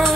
I'm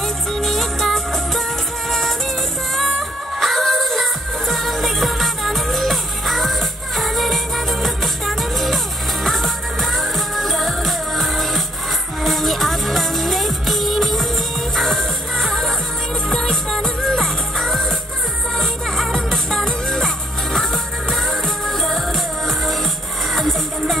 thinking that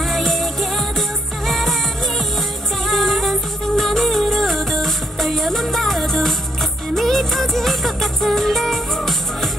돌려만 봐도 가슴이 터질 것 같은데.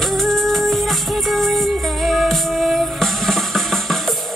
우 이렇게 좋은데.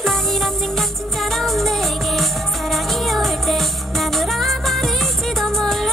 만일 언젠가 진짜로 내게 사랑이 올 때 난 울어버릴지도 몰라.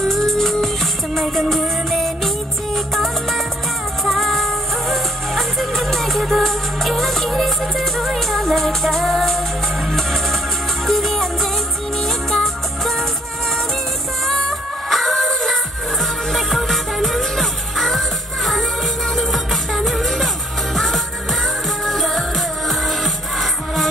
음, 정말 궁금해 미칠 것만 같아. 어, 음, 언젠가 내게도 이런 일이 실제로 일어날까?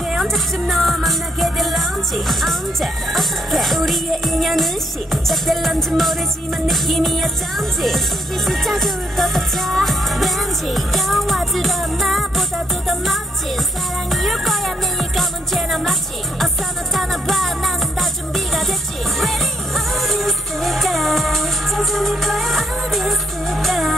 대체 언제쯤 너와 만나게 될런지 언제 어떻게 우리의 인연은 시작될런지 모르지만 느낌이 어쩐지 이 진짜 좋을 것 같아. 왠지 영화 드라마보다도 더 멋진 사랑이 올 거야. 내일 검은 죄나 마치 어서 나타나봐. 나는 다 준비가 됐지. Ready? 어디 있을까? 찬성일 거야 어디 있을까?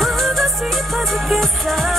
보고 싶어 죽겠어.